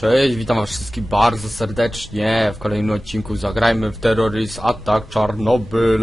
Cześć, witam was wszystkich bardzo serdecznie. W kolejnym odcinku Zagrajmy w Terrorist Attack Czarnobyl.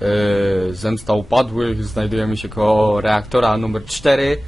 Yy, Zemsta upadłych, znajdujemy się koło reaktora numer 4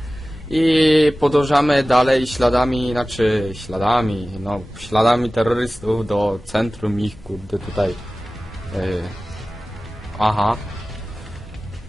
i podążamy dalej śladami, znaczy śladami, no śladami terrorystów do centrum ich, kurde tutaj yy, aha.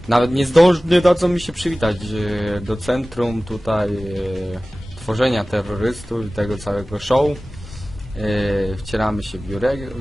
Nawet nie nie dadzą mi się przywitać e, do centrum tutaj e, tworzenia terrorystów i tego całego show. E, wcieramy się w Jurego,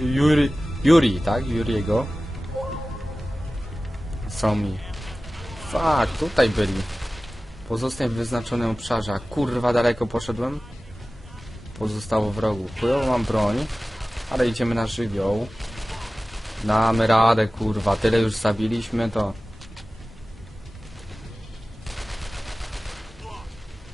Jure, Juri, tak? Juriego. Są mi. Fuck, tutaj byli. Pozostań w wyznaczonym obszarze. A kurwa, daleko poszedłem. Pozostało wrogu. Chujową mam broń, ale idziemy na żywioł. Damy radę, kurwa. Tyle już zabiliśmy, to...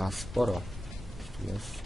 Kurwa, sporo. Jest.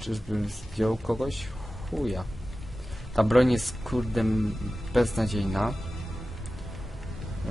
Czyżbym zdjął kogoś? Chuja. Ta broń jest kurde beznadziejna.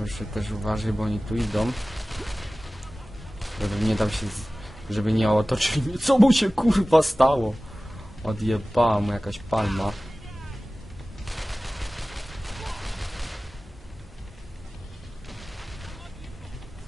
Muszę też uważaj, bo oni tu idą. Żeby nie dał się. Żeby nie otoczyli mnie. Co mu się kurwa stało? Odjebała mu jakaś palma.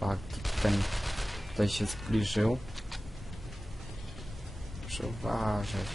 Fakt, ten tutaj się zbliżył. Muszę uważać.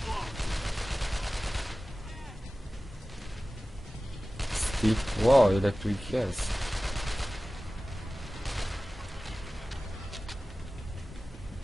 Steve. Wow, ile tu ich jest.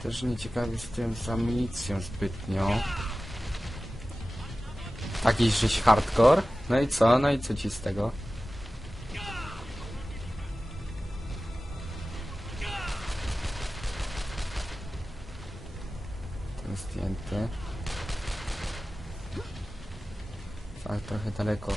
Też nie ciekawy jestem z amunicją zbytnio. Taki żeś hardcore? No i co? No i co ci z tego? Ten zdjęty. Tak, trochę daleko.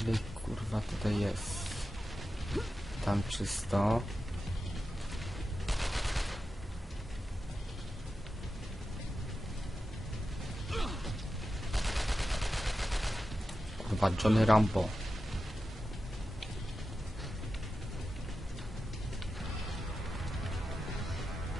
Ile kurwa tutaj jest? Tam czysto. Kurwa, Johnny Rambo.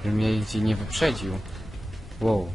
Mnie gdzie nie wyprzedził. Wow.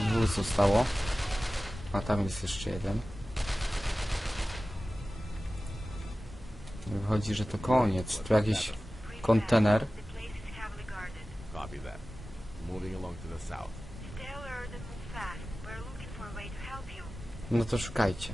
Dwóch zostało. A tam jest jeszcze jeden. Wychodzi, że to koniec. Tu jakiś kontener. Copy that. Moving along to the south. No to szukajcie.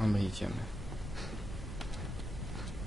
A my idziemy.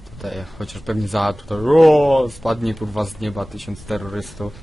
Tutaj, chociaż pewnie za tutaj o, spadnie kurwa z nieba tysiąc terrorystów.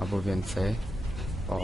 Albo więcej. O.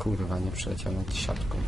Kurwa, nie przeleciał nad siatką.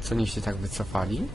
Co nie się tak wycofali?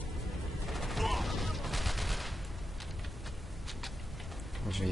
Może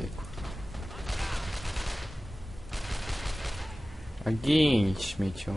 A gin, śmieciu.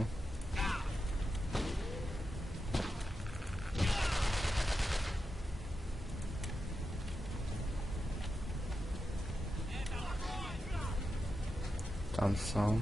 Tam są.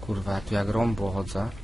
Kurwa, ja tu jak rąbo chodzę.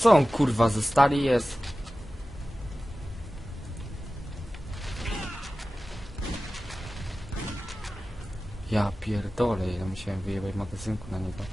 Co on kurwa ze stali jest? Ja pierdolę, ja musiałem wyjebać magazynku na niego.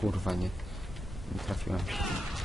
Kurwa, nie, nie trafiłem. Kurwa,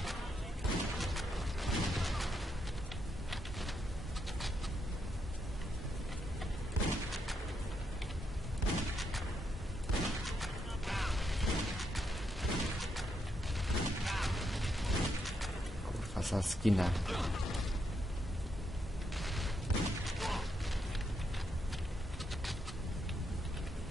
za skinę.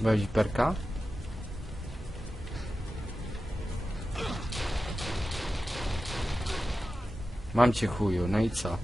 Bawić perka? Mam cię chuju, no i co?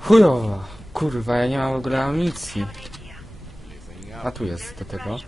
Chujowo! Kurwa, ja nie mam w ogóle amunicji. A tu jest do tego.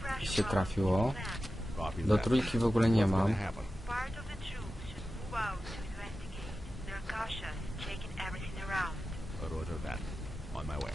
fresh Się trafiło. Do trójki w ogóle nie mam.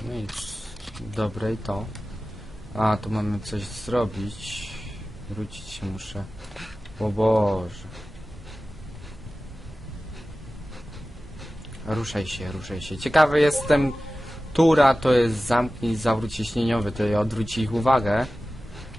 No i dobre i to. A, tu mamy coś zrobić. Wrócić się muszę. O Boże. Ruszaj się, ruszaj się. Ciekawy jestem. Tura to jest zamknij zawrót ciśnieniowy, to odwróci ich uwagę.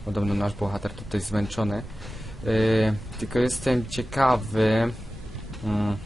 Podobno nasz bohater tutaj zmęczony. Yy, tylko jestem ciekawy. Mm,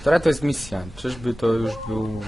która to jest misja? Czyżby to już był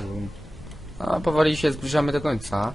a powoli się zbliżamy do końca.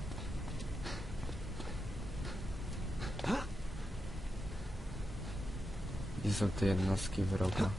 Gdzie są te jednostki wroga?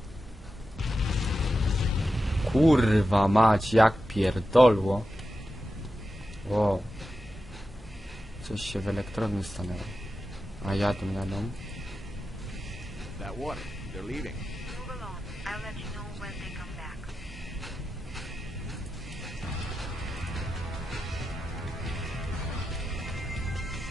Kurwa mać, jak pierdolło. Wow. Coś się w elektrowni stanęło. A jadą, jadą. That water. They're leaving. Move along. I'll let you know when they come back.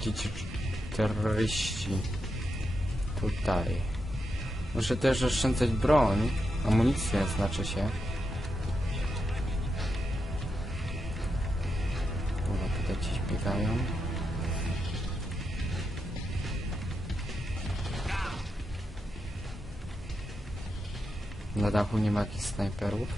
Dzieci terroryści. Tutaj. Muszę też oszczędzać broń. Amunicję znaczy się. Kurwa, tutaj gdzieś biegają. Na dachu nie ma jakichś snajperów.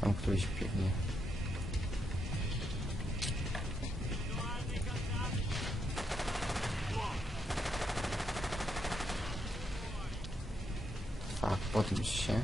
Tam któryś biegnie. Podnieś się.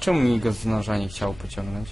Czemu mi go z noża nie chciał pociągnąć?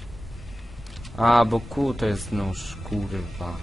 A, bo kół to jest nóż, kurwa.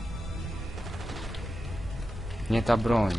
Nie ta broń.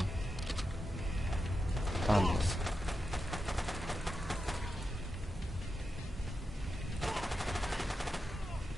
Tam jest.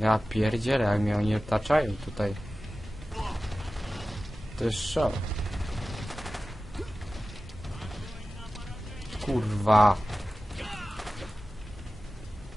Ja pierdzielę, jak mnie oni otaczają tutaj. To jest szok. Kurwa.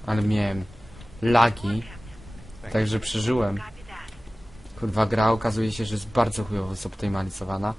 Ale miałem lagi, także przeżyłem. Kurwa, gra okazuje się, że jest bardzo chujowo zoptymalizowana.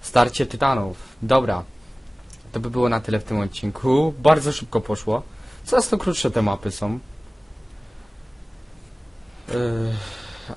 Starcie tytanów. Dobra. To by było na tyle w tym odcinku. Bardzo szybko poszło. Coraz to krótsze te mapy są. Yy,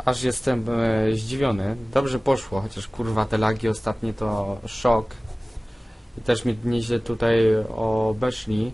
aż jestem e, zdziwiony. Dobrze poszło, chociaż kurwa te lagi ostatnie to szok. I też mnie nieźle tutaj obeszli.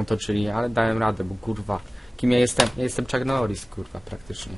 Otoczyli, ale dałem radę, bo kurwa. Kim ja jestem? Ja jestem Chuck Norris, kurwa, praktycznie.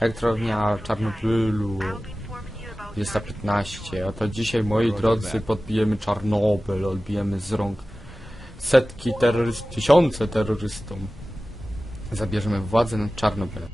Elektrownia Czarnobylu. I'll be informing you about Jest target 15. Oto dzisiaj, moi drodzy, podbijemy Czarnobyl, odbijemy z rąk setki terrorystów, tysiące terrorystom. Zabierzemy władzę nad Czarnobylem.